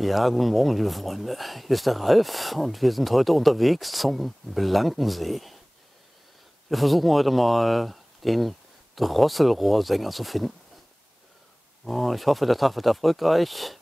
Ja, guten Morgen, liebe Freunde. Hier ist der Ralf und wir sind heute unterwegs zum Blankensee. Wir versuchen heute mal den Drosselrohrsänger zu finden. Ich hoffe, der Tag wird erfolgreich.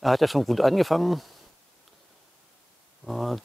Er hat ja schon gut angefangen.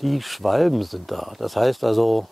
Die Schwalben sind da. Das heißt also,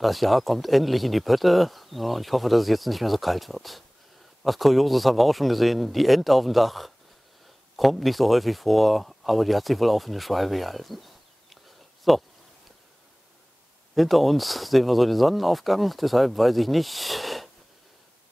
das Jahr kommt endlich in die Pötte. Ich hoffe, dass es jetzt nicht mehr so kalt wird. Was Kurioses haben wir auch schon gesehen. Die Ente auf dem Dach kommt nicht so häufig vor, aber die hat sich wohl auch für eine Schwalbe gehalten. So, hinter uns sehen wir so den Sonnenaufgang. Deshalb weiß ich nicht,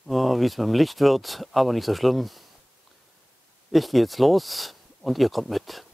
äh, wie es mit dem Licht wird, aber nicht so schlimm. Ich gehe jetzt los und ihr kommt mit.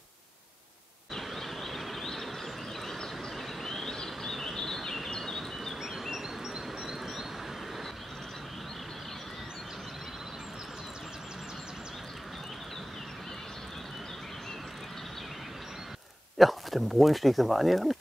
Ja, auf dem Bohlensteg sind wir angelangt.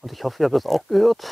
Und ich hoffe, ihr habt das auch gehört.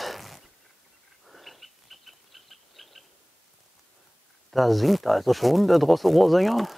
Da singt also schon der Drosselrohrsänger.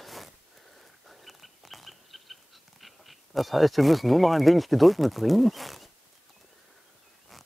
Das heißt, wir müssen nur noch ein wenig Geduld mitbringen.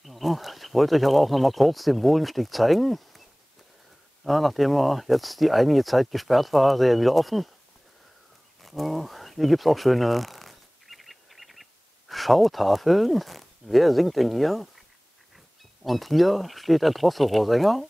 Ja, ich wollte euch aber auch noch mal kurz den Bohlensteg zeigen. Ja, nachdem er jetzt die einige Zeit gesperrt war, ist er wieder offen. Ja, hier gibt es auch schöne Schautafeln. Wer singt denn hier? Und hier steht der Drosselrohrsänger.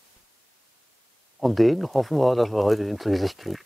Und den hoffen wir, dass wir heute den zu Gesicht kriegen.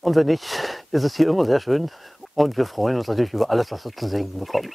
Und wenn nicht, ist es hier immer sehr schön. Und wir freuen uns natürlich über alles, was wir zu singen bekommen.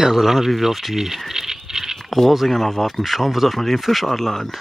Ja, solange wie wir auf die Rohrsänger noch warten, schauen wir uns mal den Fischadler an.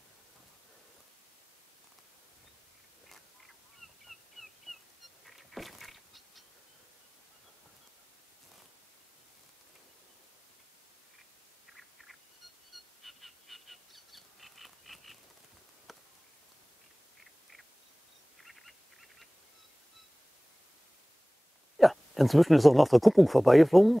Inzwischen ist auch noch der Kuckuck vorbeigeflogen,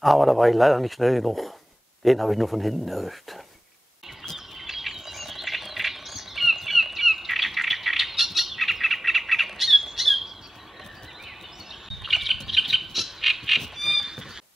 aber da war ich leider nicht schnell genug. Den habe ich nur von hinten erwischt.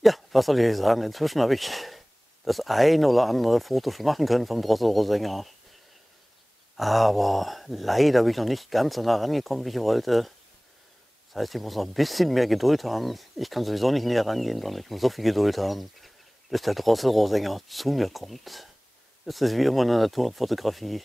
Ja, was soll ich sagen? Inzwischen habe ich das ein oder andere Foto schon machen können vom Drosselrohrsänger. Aber leider bin ich noch nicht ganz so nah rangekommen, wie ich wollte. Das heißt, ich muss noch ein bisschen mehr Geduld haben. Ich kann sowieso nicht näher rangehen, sondern ich muss so viel Geduld haben, bis der Drosselrohrsänger zu mir kommt. Das ist wie immer in der Naturfotografie.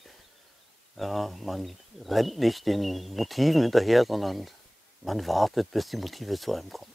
Ja, man rennt nicht den Motiven hinterher, sondern man wartet, bis die Motive zu einem kommen.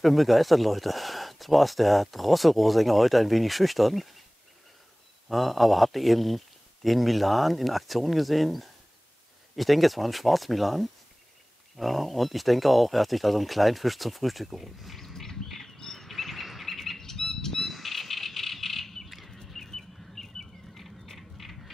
Ich bin begeistert, Leute. Zwar ist der Drosselrohrsänger heute ein wenig schüchtern, aber habt ihr eben den Milan in Aktion gesehen? Ich denke, es war ein Schwarzmilan. Ja, und ich denke auch, er hat sich da so einen kleinen Fisch zum Frühstück geholt.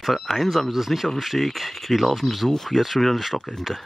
Weil einsam ist es nicht auf dem Steg. Ich kriege laufend Besuch, jetzt schon wieder eine Stockente.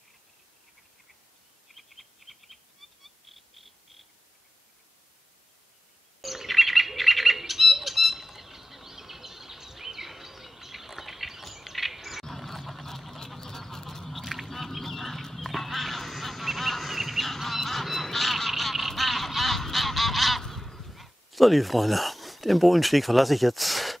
So, liebe Freunde, den Bohlensteg verlasse ich jetzt.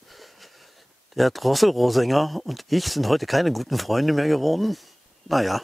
Der Drosselrohsänger und ich sind heute keine guten Freunde mehr geworden. Naja,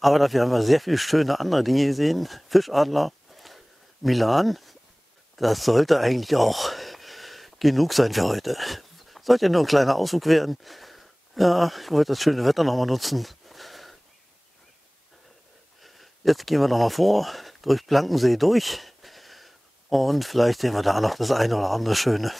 aber dafür haben wir sehr viele schöne andere Dinge gesehen. Fischadler, Milan. Das sollte eigentlich auch genug sein für heute. Sollte nur ein kleiner Ausflug werden. Ja, ich wollte das schöne Wetter nochmal nutzen. Jetzt gehen wir nochmal vor, durch Blankensee durch. Und vielleicht sehen wir da noch das eine oder andere Schöne.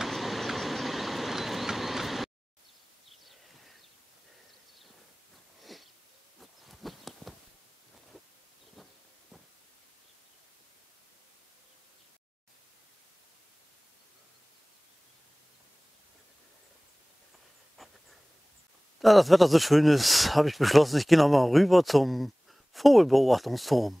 Da das Wetter so schön ist, habe ich beschlossen, ich gehe noch mal rüber zum Vogelbeobachtungsturm.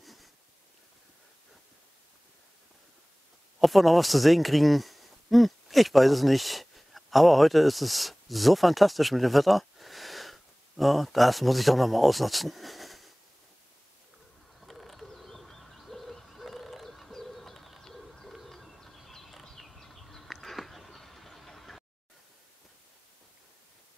Ob wir noch was zu sehen kriegen, hm, ich weiß es nicht. Aber heute ist es so fantastisch mit dem Wetter. Ja, das muss ich doch noch mal ausnutzen.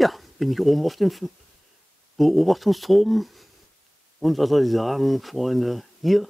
Ja, bin ich oben auf dem Beobachtungsturm. Und was soll ich sagen, Freunde, hier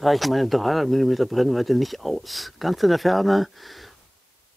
reichen meine 300 mm Brennweite nicht aus. Ganz in der Ferne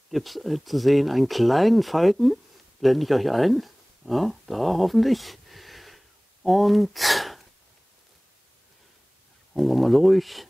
gibt es äh, zu sehen einen kleinen Falken, blende ich euch ein, ja, da hoffentlich. Und schauen wir mal durch.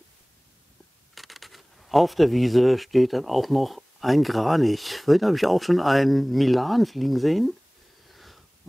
Auf der Wiese steht dann auch noch ein Kranich. Vorhin habe ich auch schon einen Milan fliegen sehen.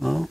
Ja.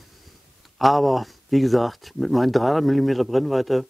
Aber wie gesagt, mit meinen 300 mm Brennweite,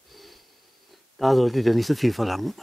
da solltet ihr nicht so viel verlangen.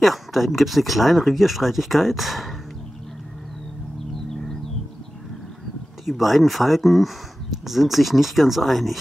Ja, da hinten gibt es eine kleine Revierstreitigkeit. Die beiden Falken sind sich nicht ganz einig.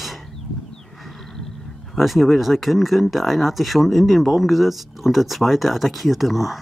Ich weiß nicht, ob ihr das erkennen könnt. Der eine hat sich schon in den Baum gesetzt und der zweite attackiert immer.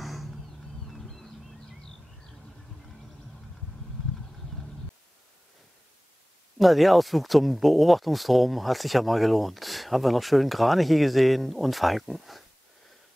Na, der Ausflug zum Beobachtungsturm hat sich ja mal gelohnt. Haben wir noch schön Kraniche gesehen und Falken.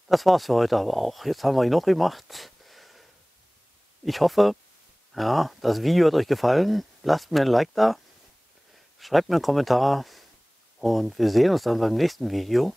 Das war's für heute aber auch. Jetzt haben wir ihn noch gemacht. Ich hoffe, ja, das Video hat euch gefallen. Lasst mir ein Like da, schreibt mir einen Kommentar und wir sehen uns dann beim nächsten Video.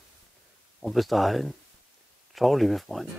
Und bis dahin, ciao liebe Freunde.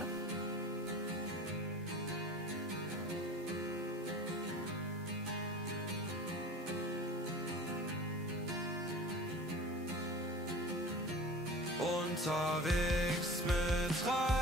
unterwegs mit frei.